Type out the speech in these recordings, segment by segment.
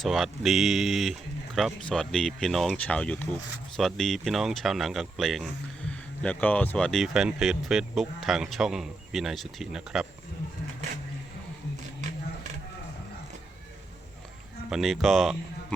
สวัสดีครับสวัสดีพี่น้องชาว YouTube สวัสดีพี่น้องชาวหนังกลางเพลง แล้วก็สวัสดีแฟนเพจ Facebook ทางช่องวินัยสุทธินะครับ วันนี้ก็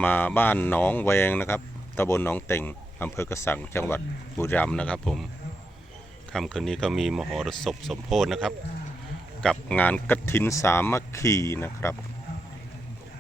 มาบ้านหนองแวงนะครับตำบลหนองเต็งอำเภอกระสังจังหวัดบุรีรัมย์นะครับผมค่ำคืนนี้ก็มีมหรสพสมโพธนะครับ กับงานกฐินสามัคคีนะครับ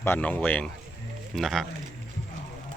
บ้านหนองแวง นะฮะ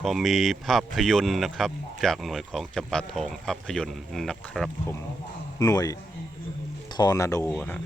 ก็มีภาพยนตร์นะครับจากหน่วยของจำปาทองภาพยนตร์นะครับผมหน่วยทอร์นาโดฮะ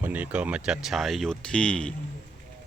วันนี้ก็มาจัดฉายอยู่ที่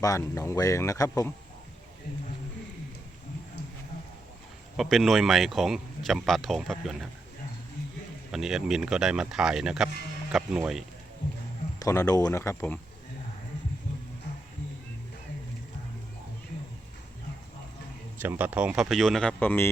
บ้านหนองแวงนะครับผม ก็เป็นหน่วยใหม่ของจำปาทองภาพยนตร์ฮะวันนี้แอดมินก็ได้มาถ่ายนะครับกับหน่วยทอร์นาโดนะครับผม จำปาทองภาพยนตร์นะครับ ก็มี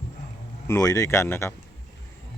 3 หน่วยด้วยกันนะครับ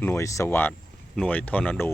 หน่วยสวัสดหน่วยทอร์นาโด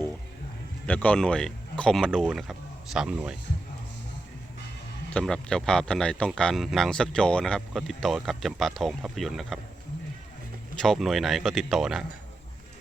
แล้วก็หน่วยคอมมานโดนะครับสามหน่วยสำหรับเจ้าภาพท่านใดต้องการหนังสักจอนะครับ ก็ติดต่อกับจำปาทองภาพยนตร์นะครับ ชอบหน่วยไหนก็ติดต่อนะฮะ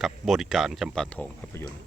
กับบริการจำปาทองภาพยนตร์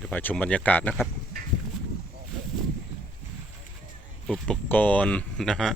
เดี๋ยวไปชมบรรยากาศนะครับ อุปกรณ์นะฮะ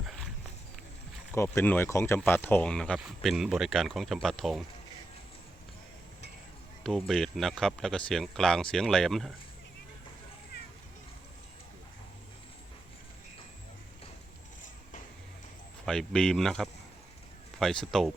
ก็เป็นหน่วยของจำปาทองนะครับ เป็นบริการของจำปาทองตู้เบสนะครับ แล้วก็เสียงกลางเสียงแหลมนะฮะไฟบีมนะครับ ไฟสโตบ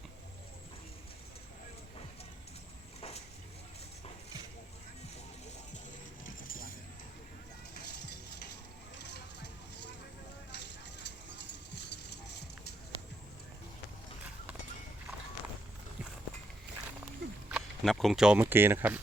นับคงจอเมื่อกี้นะครับ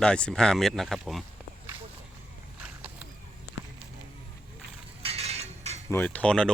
ได้15เมตรนะครับผมหน่วยทอร์นาโด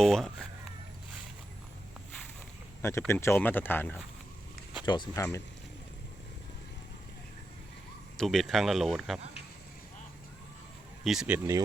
น่าจะเป็นจอมาตรฐานครับ จอ 15 เมตร ตูเบสข้างละโหลดครับ 21 นิ้ว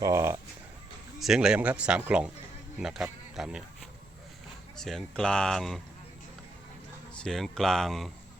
ก็เสียงแหลมครับ 3 กล่องนะครับ ตามนี้ เสียงกลาง เสียงกลาง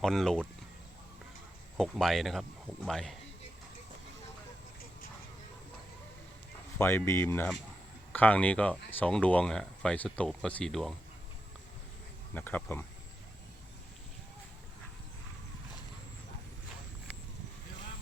ออนโหลด6ใบนะครับ6ใบ ไฟบีมนะครับ ข้างนี้ก็2ดวงนะฮะไฟสโตบก็4ดวงนะครับผม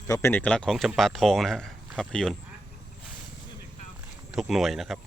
ก็เป็นเอกลักษณ์ของจำปาทองนะฮะภาพยนตร์ทุกหน่วยนะครับ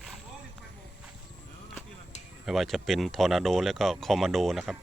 ไม่ว่าจะเป็นทอร์นาโดและก็คอมมานโดนะครับ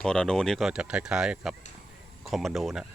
ทอร์นาโดนี้ก็จะคล้ายๆกับคอมมานโดนะ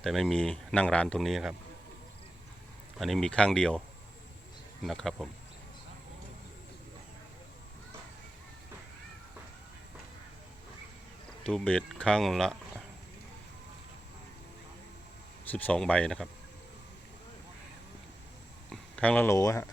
แต่ไม่มีนั่งร้านตรงนี้ครับ อันนี้มีข้างเดียวนะครับผมตูเบสข้างละ 12 ใบนะครับ ข้งละโลฮะ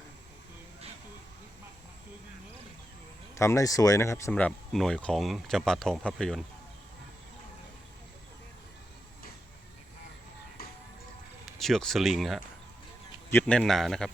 ทำได้สวยนะครับสำหรับหน่วยของจำปาทองภาพยนตร์เชือกสลิงฮะยึดแน่นหนานะครับ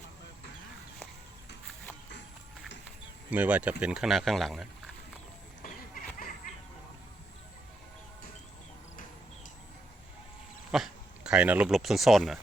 ไม่ว่าจะเป็นข้างหน้าข้างหลังนะใครนะหลบๆซ่อนๆนะ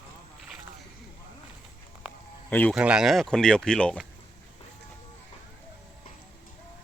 มาอยู่ข้างหลังนะคนเดียวผีหลอกอะ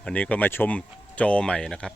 วันนี้ก็มาชมจอใหม่นะครับ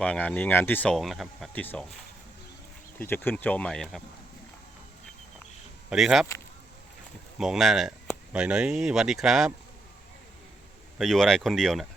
ว่างานนี้งานที่สองนะครับงานที่สองที่จะขึ้นจอใหม่นะครับสวัสดีครับ มองหน้าหน่อยหน่อยน่อยสวัสดีครับไปอยู่อะไรคนเดียวน่ะ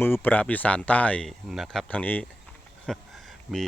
มือปราบอีสานใต้นะครับทางนี้ มี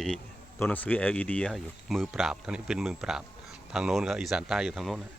ตัวหนังสือ LED ฮะอยู่มือปราบทางนี้เป็นมือปราบทางโน้นก็อีสานใต้อยู่ทางโน้นนะ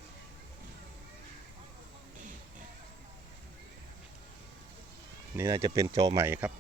นี่น่าจะเป็นจอใหม่ครับ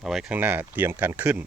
เอาไว้ข้างหน้าเตรียมการขึ้น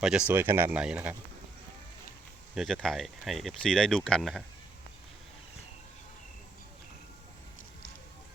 ว่าจะสวยขนาดไหนนะครับ เดี๋ยวจะถ่ายให้ FC ได้ดูกันนะฮะ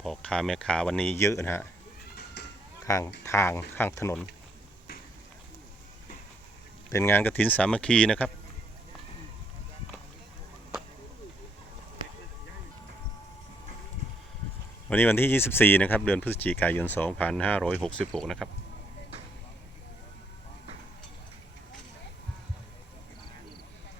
พอค้าแม่ค้าวันนี้เยอะนะฮะ ข้างทางข้างถนน เป็นงานกระถินสามัคคีนะครับ วันนี้วันที่ 24 นะครับ เดือนพฤศจิกายน 2566 นะครับ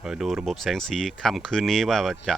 คอยดูระบบแสงสีค่ำคืนนี้ว่าจะ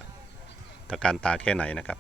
ตะการตาแค่ไหนนะครับ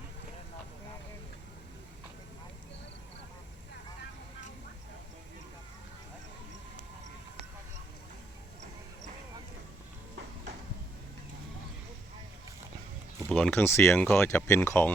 ปกรณ์เครื่องเสียงก็จะเป็นของ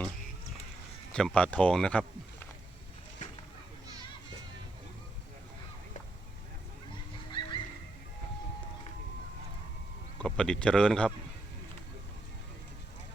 จำปาทองนะครับ ก็ประดิษฐ์เจริญครับ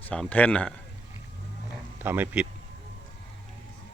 สามแท่นนะฮะถ้าไม่ผิด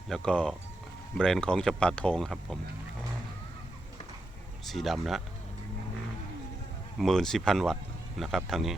แล้วก็แบรนด์ของจำปาทองครับผม สีดำนะหมื่นสี่พันวัตต์นะครับทางนี้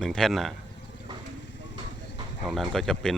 หนึ่งแท่นนะนอกนั้นก็จะเป็น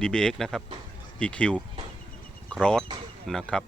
DBX นะครับ EQ Cross นะครับ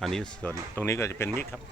อันนี้ส่วนตรงนี้ก็จะเป็นมิกครับ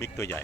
มิกตัวใหญ่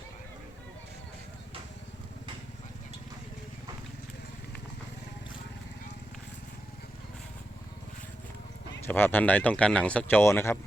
เฉพาพท่านใดต้องการหนังสักจอนะครับ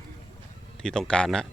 ที่ต้องการนะ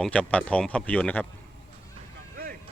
ของจำปัดทองภาพยนตร์นะครับ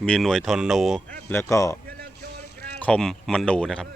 มีหน่วยทอร์นโดแล้วก็คอมมันโดนะครับ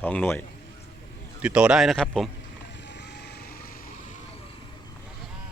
ทองหน่วย ติดต่อได้นะครับผม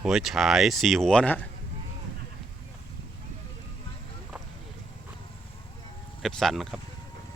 หัวฉายสี่หัวนะฮะเอฟสันนะครับ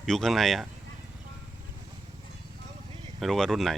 อยู่ข้างในฮะไม่รู้ว่ารุ่นไหน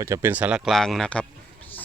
ก็จะเป็นสารกลางนะครับ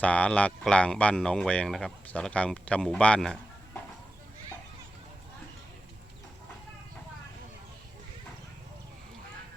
สารากลางบ้านหนองแวงนะครับสารกลางจำหมู่บ้านนะ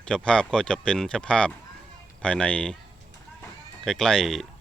เจ้าภาพก็จะเป็นเจ้าภาพภายในใกล้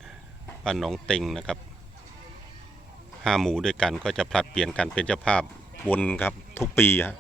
ๆบ้านหนองเต็งนะครับห้าหมู่ด้วยกันก็จะผลัดเปลี่ยนกันเป็นเจ้าภาพวนครับทุกปีฮะ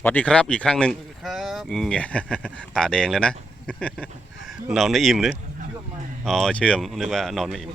สวัสดีครับอีกครั้งหนึ่งสวัสดีครับเงี้ยตาแดงเลยนะ นอนไม่อิ่มหรืออ๋อเชื่อมนึกว่านอนไม่อิ่ม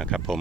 นะครับผม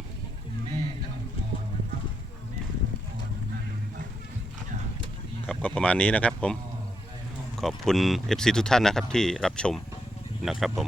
ครับก็ประมาณนี้นะครับผมขอบคุณ FC ทุกท่านนะครับที่รับชมนะครับผม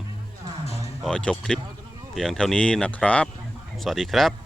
ขอจบคลิปเพียงเท่านี้นะครับ สวัสดีครับ